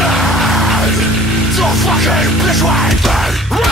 dead. The fucking bitch between me.